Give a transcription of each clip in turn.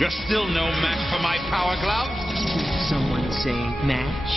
You're still no match for my power glove. Did someone say match?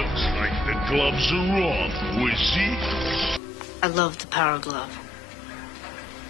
Looks like the gloves are off, Wizzy. I love the power glove.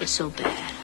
It's so bad.